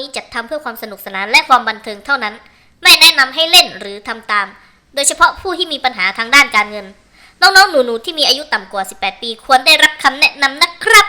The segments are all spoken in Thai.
นี้จัดทำเพื่อความสนุกสนานและความบันเทิงเท่านั้น ไม่แนะนำให้เล่นหรือทำตาม โดยเฉพาะผู้ที่มีปัญหาทางด้านการเงิน น้องๆ หนูๆ ที่มีอายุต่ำกว่า 18 ปี ควรได้รับคำแนะนำนะครับ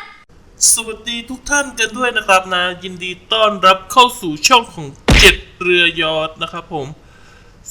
สวัสดีทุกท่านกันด้วยนะครับนะ ยินดีต้อนรับเข้าสู่ช่องของเจ็ดเรือยอดนะครับผม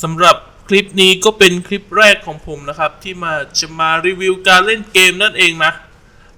สำหรับคลิปนี้ก็เป็นคลิปแรกของผมนะครับ ที่มาจะมารีวิวการเล่นเกมนั่นเองนะ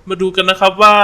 มาดูกันนะครับว่า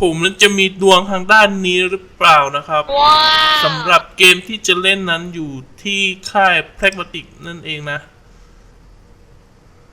ผมนั้นจะมีดวงทางด้านนี้หรือเปล่านะครับ สำหรับเกมที่จะเล่นนั้นอยู่ที่ค่ายแพ a กมาติกนั่นเองนะ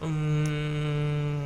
อืม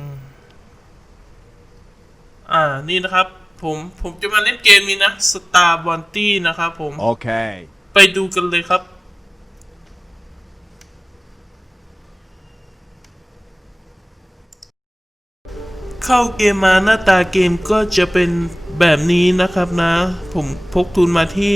อ่านี่นะครับ ผมผมจะมาเล่นเกมนี้นะ Star Bounty นะครับผม Okay. ไปดูกันเลยครับ เข้าเกมมาหน้าตาเกมก็จะเป็นแบบนี้นะครับนะ ผมพกทุนมาที่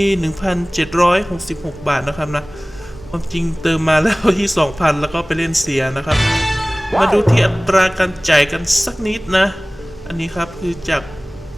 1,766 บาทนะครับนะ ความจริงเติมมาแล้วที่ 2,000 แล้วก็ไปเล่นเสียนะครับ มาดูที่อัตราการจ่ายกันสักนิดนะ อันนี้ครับคือจาก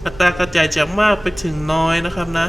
อัตราการจ่ายจากมากไปถึงน้อยนะครับนะ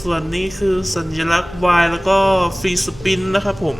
ส่วนนี้คือสัญลักษณ์ Y แล้วก็ฟรีสปินนะครับผม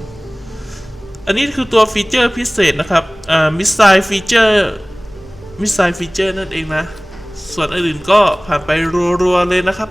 อันนี้คือตัวฟีเจอร์พิเศษนะครับ อ่า มิสไซฟีเจอร์ มิสไซฟีเจอร์นั่นเองนะ ส่วนอื่นๆก็ผ่านไปรัวๆเลยนะครับ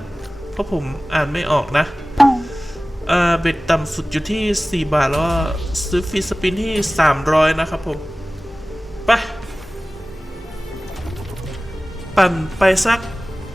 เพราะผมอ่านไม่ออกนะอ่าเบ็ดต่ำสุดอยู่ที่ 4 บาท แล้วก็ซื้อฟรีสปินที่ 300 นะครับผม ไป ปั่นไปสัก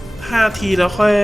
5 ทีแล้วค่อย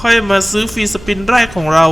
ค่อยมาซื้อฟรีสปินแรกของเรา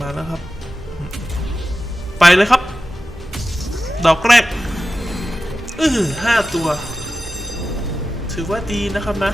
มาแล้วครับ ไปเลยครับ ดอกแรก ออห้าตัว ถือว่าดีนะครับนะ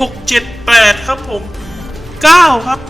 หกเจ็ดแปดครับผมเก้าครับ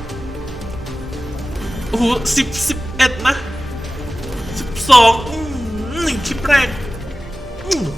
โอ้โหสิบสิบเอ็ดนะสิบสองหนึ่งคลิปแรก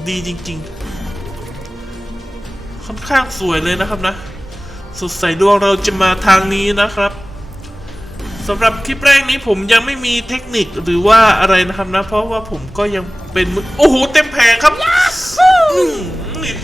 ดีจริง ๆ ค่อนข้างสวยเลยนะครับนะ สดใสดวงเราจะมาทางนี้นะครับ สำหรับคลิปแรกนี้ผมยังไม่มีเทคนิคหรือว่าอะไรนะครับนะ เพราะว่าผมก็ยังเป็นมือโอ้โหเต็มแผงครับอืมนี่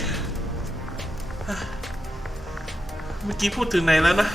เมื่อกี้พูดถึงไหนแล้วนะ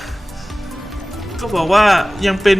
ก็บอกว่ายังเป็น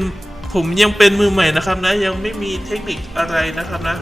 ผมยังเป็นมือใหม่นะครับนะ ยังไม่มีเทคนิคอะไรนะครับนะ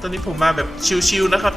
ตอนนี้ผมมาแบบชิวๆนะครับ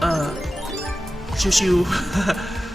เอ่อชิวๆ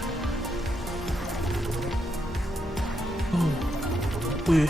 อุ้ย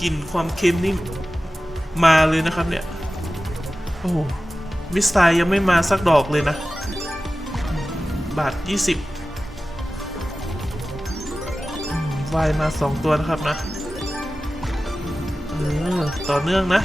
กลิ่นความเค็มนี่มาเลยนะครับเนี่ย โอ้มิสไซล์ยังไม่มาสักดอกเลยนะ บาท 20อืมวายมา 2 ตัวนะครับนะ เออ ต่อเนื่องนะ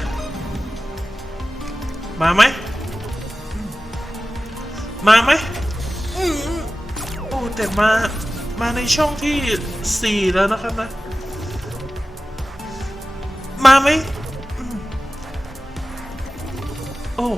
มาไหม มาไหมอืมโอ้ แต่มา มาในช่องที่ 4 แล้วนะครับนะ มาไหมโอ้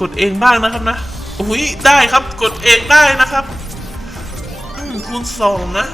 กดเองบ้างนะครับนะอุ้ยได้ครับกดเองได้นะครับคูณสองนะ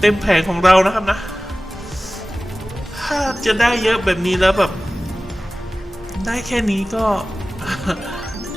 เต็มแผงของเรานะครับนะ ถ้าจะได้เยอะแบบนี้แล้วแบบ ได้แค่นี้ก็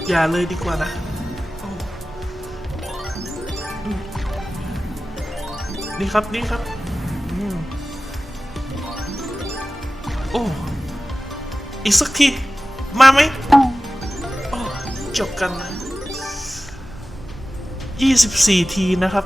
อย่าเลยดีกว่านะ นี่ครับนี่ครับโอ้อีกสักที มาไหมโอ้จบกันนะ24 ทีนะครับ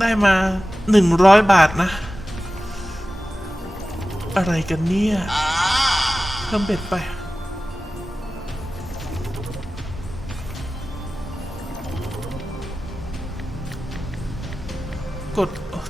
ได้มา 100 บาทนะ อะไรกันเนี่ยเพิ่มเบ็ดไป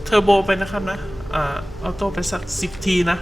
เทอร์โบไปนะครับนะ อ่าออโต้ไปสัก10ทีนะ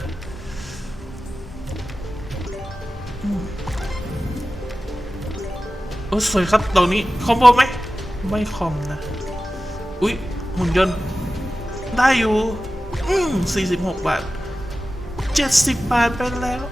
โอ้สวยครับตรงนี้ คอมโบไหม ไม่คอมนะ อุ๊ย หุ่นยนต์ ได้อยู่ อืม46บหกบาท70บบาทไปแล้ว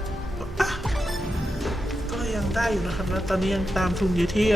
ก็ยังได้อยู่นะครับนะตอนนี้ยังตามทุนอยู่ที่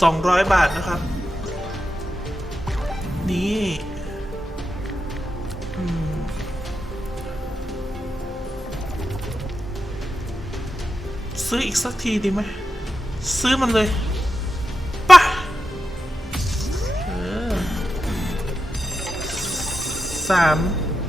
สอะ200บาทนะครับ นี่ ซื้ออีกสักทีดีไหมซื้อมันเลยป่ะเออสาม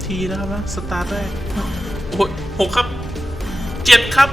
ทีนะครับนะสตาร์ทแรกโอ้ยหกครับเจ็ดครับ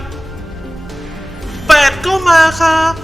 แปดก็มาครับ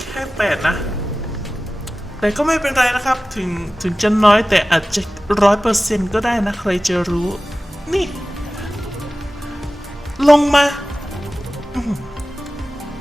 แค่แปดนะ แต่ก็ไม่เป็นไรนะครับ ถึงถึงจะน้อยแต่อาจจะร้อยเปอร์เซ็นต์ก็ได้นะ ใครจะรู้ นี่ ลงมา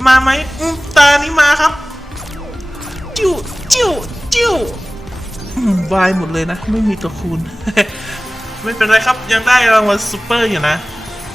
มาไหมตานี้มาครับ จิ้วจิ้วจิ้ววายหมดเลยนะ ไม่มีตัวคูณ ไม่เป็นไรครับยังได้รางวัลซูเปอร์อยู่นะ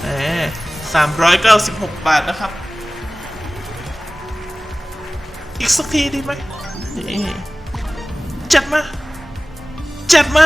แหมสามร้อยเก้าสิบหกบาทนะครับ อีกสักทีดีไหมนี่จัดมา จัดมา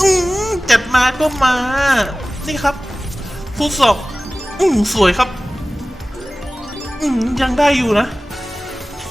อืมจัดมาก็มา นี่ครับฟูดสอบ อืมสวยครับ อืมยังได้อยู่นะ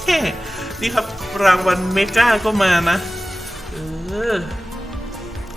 เฮ้นี่ครับรางวัลเมกาก็มานะ เออ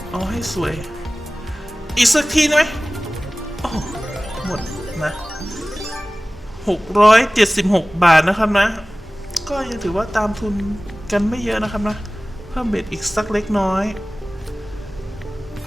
เอาให้สวย อีกสักทีได้ไหมโอ้หมดนะหกร้อยเจ็ดสิบหกบาทนะครับนะ ก็ยังถือว่าตามทุนกันไม่เยอะนะครับนะ เพิ่มเบ็ดอีกสักเล็กน้อย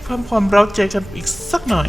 เพิ่มความเร้าใจกันอีกสักหน่อย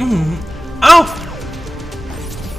อืมเอ้า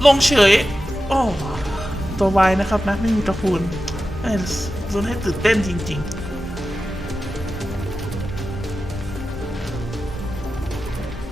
ลงเฉย โอ้ ตัววายนะครับนะ ไม่มีตะคูณเอ้ยลุ้นให้ตื่นเต้นจริง ๆ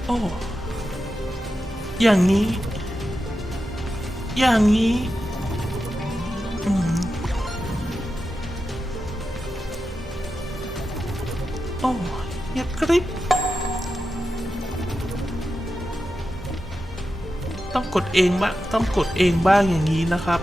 โอ้อย่างนี้ อย่างนี้อืมโอ้เงียบกริบ ต้องกดเองบ้างต้องกดเองบ้างอย่างนี้นะครับ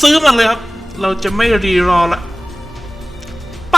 ซื้อมันเลยครับ เราจะไม่รีรอละไป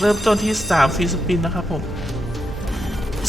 เริ่มต้นที่3ฟรีสปินนะครับผม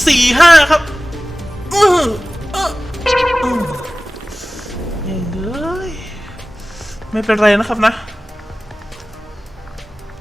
สี่ห้าครับอือเอออือองเอ้ยไม่เป็นไรนะครับนะ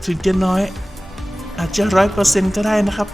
ถึงจะน้อย อาจจะร้อยเปอร์เซ็นต์ก็ได้นะครับ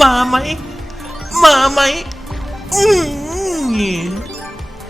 มาไหม มาไหม อืม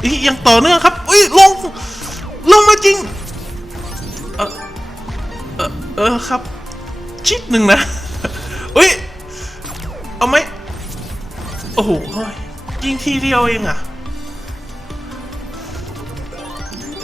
อียังต่อเนื่องครับ อุ้ยลง ลงมาจริง เออเออเออครับ ชิดหนึ่งนะ อุ้ย เอาไหม โอ้โหเฮ้ยยิงทีเดียวเองอะ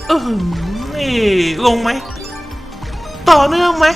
เออนี่ลงไหม ต่อเนื่องไหม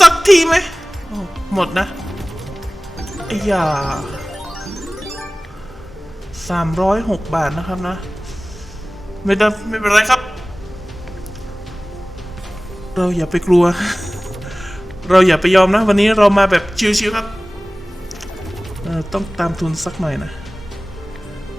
สักทีไหม หมดนะไอ้ยาสามร้อยหกบาทนะครับนะ ไม่ได้ไม่เป็นไรครับ เราอย่าไปกลัว เราอย่าไปยอมนะ วันนี้เรามาแบบชิวๆครับ ต้องตามทุนสักหน่อยนะ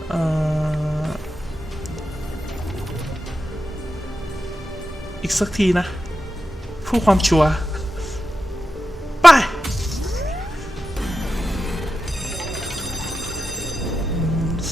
เอ่อ อีกสักทีนะเพื่อความชัวร์ไป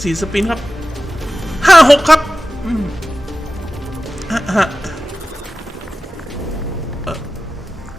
สี่สปินครับห้าหกครับ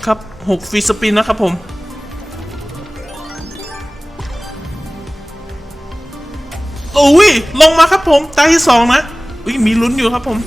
ครับหกฟรีสปินนะครับผมโอ้ยลงมาครับผมตายที่สองนะอุ้ยมีลุ้นอยู่ครับผม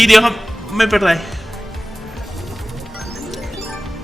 ทีเดียวครับ ไม่เป็นไร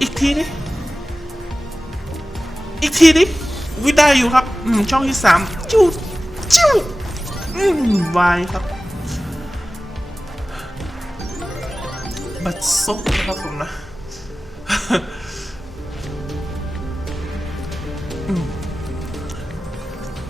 อีกทีดิอีกทีดิวิได้อยู่ครับ อืม ช่องที่สามจิ้วจิ้วอืมวายครับ บัตรซบนะครับผมนะ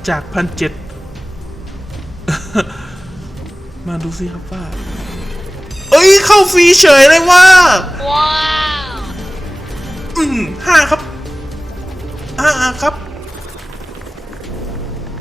จากพันเจ็ดมาดูสิครับว่า เอ้ยเข้าฟรีเฉยเลยว่า ว้าวอืมห้าครับห้าครับ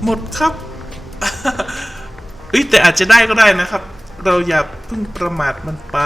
หมดครับเอ้ยแต่อาจจะได้ก็ได้นะครับ เราอย่าเพิ่งประมาทมันไป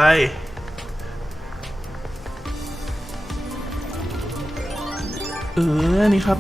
เออ นี่ครับ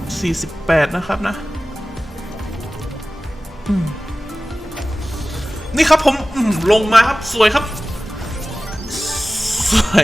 48 นะครับนะอืมนี่ครับผมอืมลงมาครับ สวยครับ สวย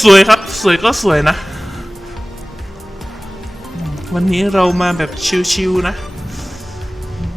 สวยครับ สวยก็สวยนะ วันนี้เรามาแบบชิวๆนะ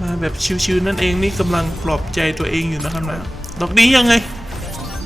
มาแบบชิวๆนั่นเองนี่กำลังปลอบใจตัวเองอยู่นะครับนะดอกนี้ยังไง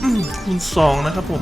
อืมคูณสองนะครับผม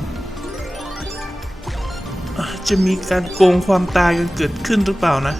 อะจะมีการโกงความตายกันเกิดขึ้นหรือเปล่านะ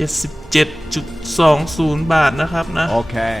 77.20 บาทนะครับนะ Okay.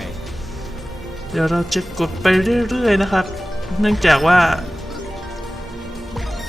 เดี๋ยวเราจะกดไปเรื่อย ๆ นะครับ เนื่องจากว่า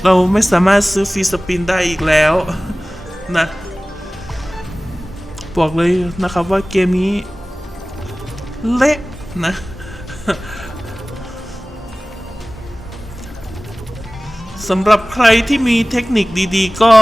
เราไม่สามารถซื้อฟรีสปินได้อีกแล้วนะบอกเลยนะครับว่าเกมนี้เละนะสำหรับใครที่มีเทคนิคดีๆ ก็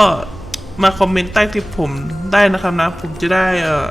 มาคอมเมนต์ใต้คลิปผมได้นะครับนะ ผมจะได้เอ่อ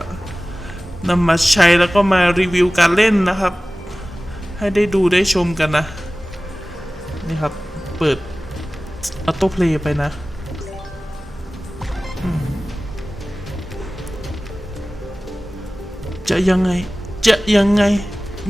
นำมาใช้แล้วก็มารีวิวการเล่นนะครับ ให้ได้ดูได้ชมกันนะ นี่ครับ เปิดออโต้เพลย์ไปนะจะยังไง จะยังไง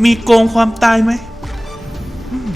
มีโกงความตายไหมอืม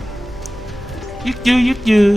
ยึกยือยึกยือ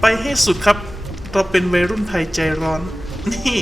ไปให้สุดครับ เราเป็นวัยรุ่นไทยใจร้อน นี่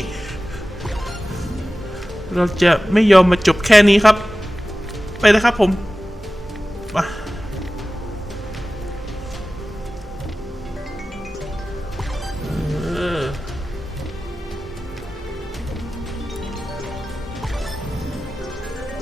เราจะไม่ยอมมาจบแค่นี้ครับ ไปเลยครับผมมา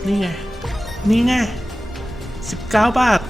นี่ไง นี่ไงสิบเก้าบาท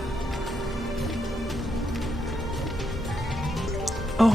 โอ้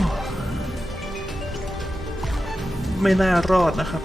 ไม่น่ารอดนะครับ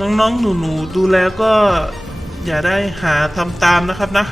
น้องๆ หนูๆ ดูแล้วก็อย่าได้หาทำตามนะครับนะ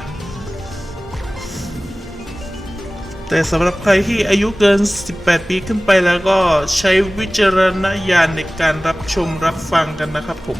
แต่สำหรับใครที่อายุเกิน 18 ปีขึ้นไปแล้วก็ใช้วิจารณญาณในการรับชมรับฟังกันนะครับผม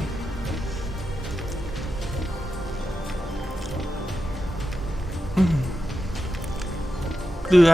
เกลือ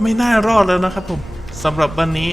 ไม่น่ารอดแล้วนะครับผมสำหรับวันนี้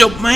จบไหม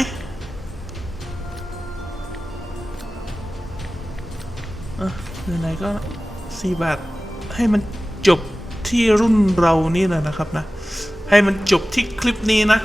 อะไหนๆก็สี่บาท ให้มันจบที่รุ่นเรานี่แหละนะครับนะ ให้มันจบที่คลิปนี้นะ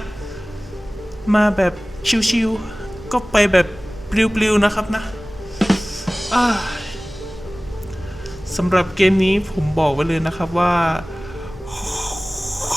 มาแบบชิวๆก็ไปแบบปลิวๆนะครับนะอ่า สำหรับเกมนี้ผมบอกไว้เลยนะครับว่า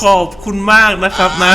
ขอบคุณมากนะครับนะ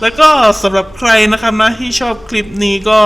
แล้วก็สำหรับใครนะครับนะที่ชอบคลิปนี้ก็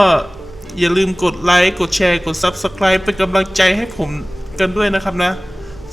อย่าลืมกดไลค์ กดแชร์ กด Subscribe เป็นกำลังใจให้ผมกันด้วยนะครับนะ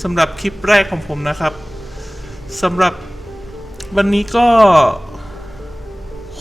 สำหรับคลิปแรกของผมนะครับสำหรับวันนี้ก็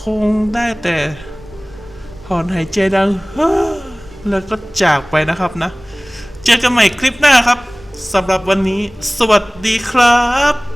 คงได้แต่ถอนหายใจดัง แล้วก็จากไปนะครับนะ เจอกันใหม่คลิปหน้าครับสำหรับวันนี้ สวัสดีครับ